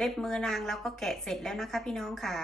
เล็บมือนางเราก็แกะเสร็จแล้วนะคะพี่น้องค่ะ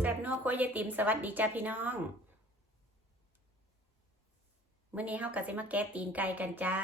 แซบนัวโคยายติมสวัสดีจ้าพี่น้องเมื่อนี้เฮาก็จะมาแกะตีนไก่กันจ้า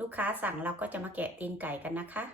ลูกค้าสั่งเราก็จะมาแกะตีนไก่กันนะคะ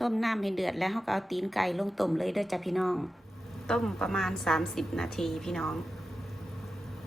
ต้มน้ำให้เดือดแล้วเฮาก็เอาตีนไก่ลงต้มเลยเด้อจ้าพี่น้อง ต้มประมาณ 30 นาทีพี่น้อง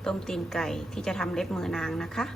ต้มตีนไก่ที่จะทำเล็บมือนางนะคะ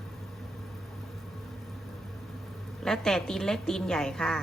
แล้วแต่ตีนเล็กตีนใหญ่ค่ะ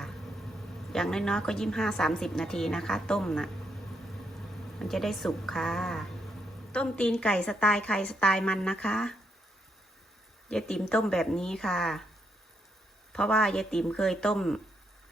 อย่างน้อยๆก็ยี่ห้าสามสิบนาทีนะคะ ต้มนะ่ะ มันจะได้สุกค่ะ ต้มตีนไก่สไตล์ใครสไตล์มันนะคะยายติ๋มต้มแบบนี้ค่ะ เพราะว่ายายติ๋มเคยต้ม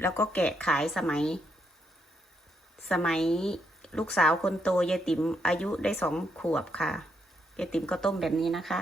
แล้วก็แกะขายสมัย สมัยลูกสาวคนโตยายติ๋มอายุได้สองขวบค่ะยายติ๋มก็ต้มแบบนี้นะคะ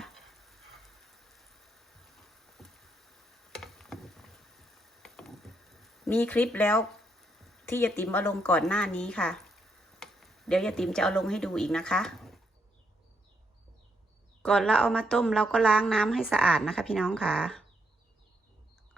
มีคลิปแล้วที่ยายติ๋มเอาลงก่อนหน้านี้ค่ะ เดี๋ยวยายติ๋มจะเอาลงให้ดูอีกนะคะ ก่อนเราเอามาต้มเราก็ล้างน้ำให้สะอาดนะคะ พี่น้องค่ะ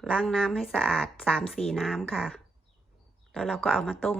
ล้างน้ำให้สะอาดสามสี่น้ำค่ะ แล้วเราก็เอามาต้ม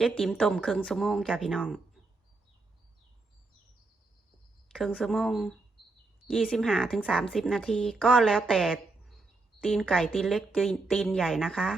ยายติ๋มต้มครึ่งชั่วโมงจ้ะพี่น้องครึ่งชั่วโมงยี่สิบห้าถึงสามสิบนาทีก็แล้วแต่ ตีนไก่ตีนเล็กตีนตีนใหญ่นะคะ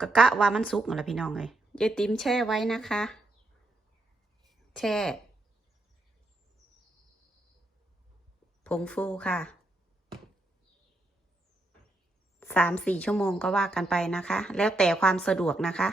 กะกะว่ามันสุกนั่นแหละพี่น้องเลยยายติ๋มแช่ไว้นะคะ แช่ผงฟูค่ะสามสี่ชั่วโมงก็ว่ากันไปนะคะ แล้วแต่ความสะดวกนะคะ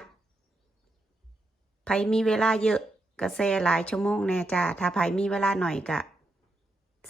ไผมีเวลาเยอะก็แซ่หลายชั่วโมงแน่จ้าถ้าไผมีเวลาหน่อยกะ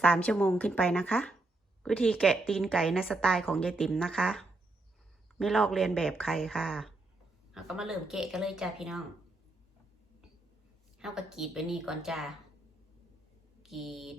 สามชั่วโมงขึ้นไปนะคะ วิธีแกะตีนไก่ในสไตล์ของยายติ๋มนะคะ ไม่ลอกเรียนแบบใครค่ะเราก็มาเริ่มแกะกันเลยจ้าพี่น้องเอากระกรีดไปนี่ก่อนจ้ากรีด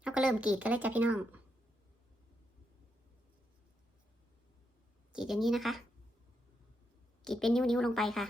เราก็เริ่มกรีดกันเลยจ้ะพี่น้องกรีดอย่างนี้นะคะกรีดเป็นนิ้วๆลงไปค่ะ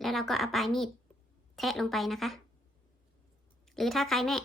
แล้วเราก็เอาปลายมีด แทะลงไปนะคะ หรือถ้าใครไม่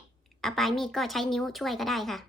เอาปลายมีดก็ใช้นิ้วช่วยก็ได้ค่ะ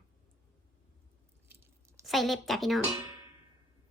ใส่เล็บจ้ะพี่น้อง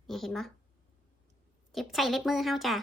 เนี่ยเห็นปะจ็บใส่เล็บมือเฮาจ้ะ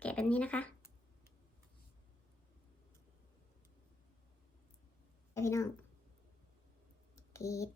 แกะแบบนี้นะคะพี่น้องกรีด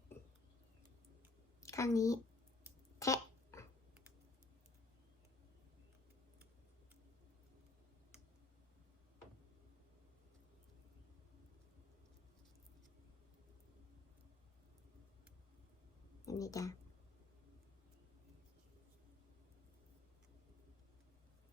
ข้างนี้ แทะแบบนี้จ้ะ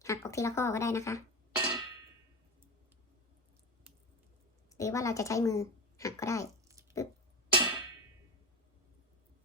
หักออกทีละข้อก็ได้นะคะ หรือว่าเราจะใช้มือหักก็ได้ปึ๊บ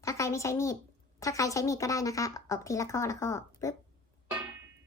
ถ้าใคร ไม่ใช้มีด ถ้าใครใช้มีดก็ได้นะคะ ออกทีละข้อละข้อปึ๊บ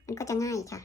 มันก็จะง่ายค่ะ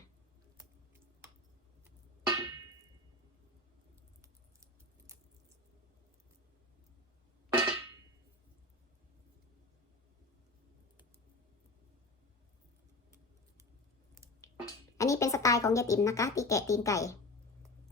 อันนี้เป็นสไตล์ของยายติ๋มนะคะตีแกะตีนไก่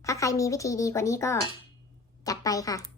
ถ้าใครมีวิธีดีกว่านี้ก็จัดไปค่ะ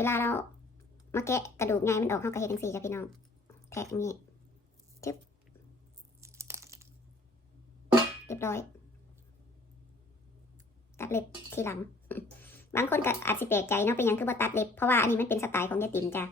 วลาเรามาแกะกระดูกไงมันออกเข้ากระเฮ็ดทั้งสี่จ้ะพี่น้องแทกอย่างนี้จึ๊บเรียบร้อย ตัดเล็บทีหลัง บางคนก็อาจสิแปลกใจเนาะเป็นยังคือบ่ตัดเล็บเพราะว่าอันนี้มันเป็นสไตล์ของยายติ๋มจ้ะ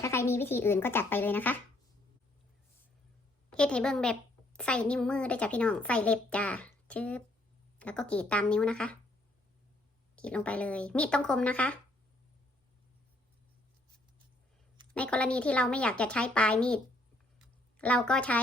ถ้าใครมีวิธีอื่นก็จัดไปเลยนะคะเฮ็ดให้เบิ่งแบบใส่นิ้วมือได้จ้ะพี่น้องใส่เล็บจ้ะชึบแล้วก็กรีดตามนิ้วนะคะ กรีดลงไปเลย มีดต้องคมนะคะ ในกรณีที่เราไม่อยากจะใช้ปลายมีด เราก็ใช้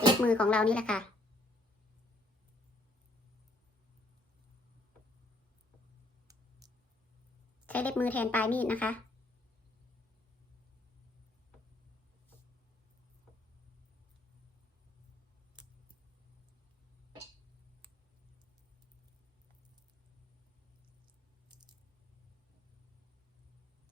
เล็บมือของเรานี่แหละค่ะใช้เล็บมือแทนปลายมีดนะคะ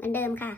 เหมือนเดิมค่ะ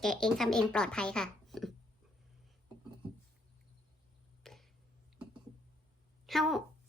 แกะเองทำเองปลอดภัยค่ะเฮา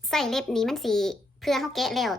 ใส่เล็บนี้มันสีเพื่อเฮาแกะแล้ว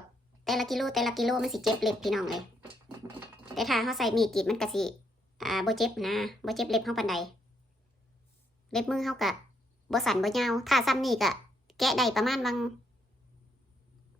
แต่ละกิโลแต่ละกิโลมันสิเจ็บเล็บพี่น้องเลย แต่ถ้าเฮาใส่มีดกรีดมันก็สิอ่าบ่เจ็บนะบ่เจ็บเล็บเฮาปานใด เล็บมือเฮากะบ่สันบ่ยาว ถ้าซ้ำนี่กะแกะได้ประมาณวัง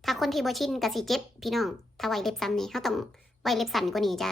ถ้าคนที่บ่ชินกะสิเจ็บพี่น้อง ถ้าไวเล็บซ้ำนี่เฮาต้องไวเล็บสันกว่านี้จ้า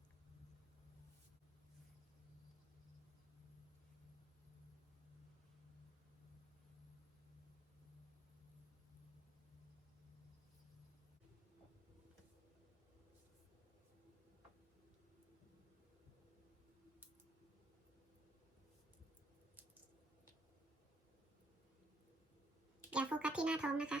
อย่าโฟกัสที่หน้าท้องนะคะ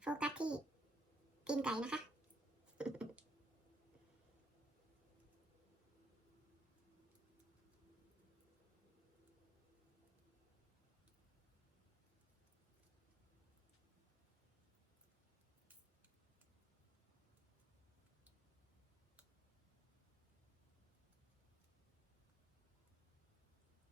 โฟกัสที่ตีนไก่นะคะ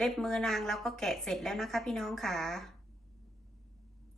เล็บมือนางเราก็แกะเสร็จแล้วนะคะ พี่น้องค่ะ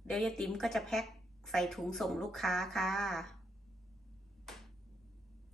เดี๋ยวยายติ๋มก็จะแพ็คใส่ถุงส่งลูกค้าค่ะ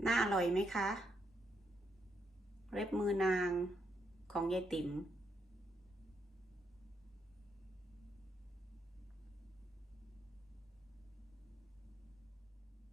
น่าอร่อยไหมคะ เล็บมือนางของยายติ๋ม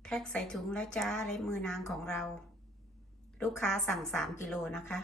แพ็คใส่ถุงแล้วจ้าเล็บมือนางของเรา ลูกค้าสั่งสามกิโลนะคะ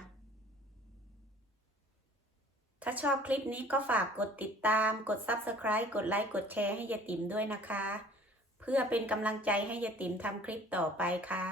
ถ้าชอบคลิปนี้ก็ฝากกดติดตาม กด Subscribe กดไลค์กดแชร์ให้ยายติ๋มด้วยนะคะ เพื่อเป็นกำลังใจให้ยายติ๋มทำคลิปต่อไปค่ะ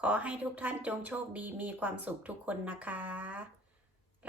ขอให้ทุกท่านจงโชคดีมีความสุขทุกคนนะคะ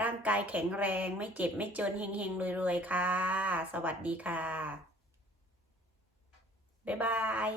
ร่างกายแข็งแรงไม่เจ็บไม่จนเฮงๆรวยๆ ค่ะ สวัสดีค่ะ บ๊ายบาย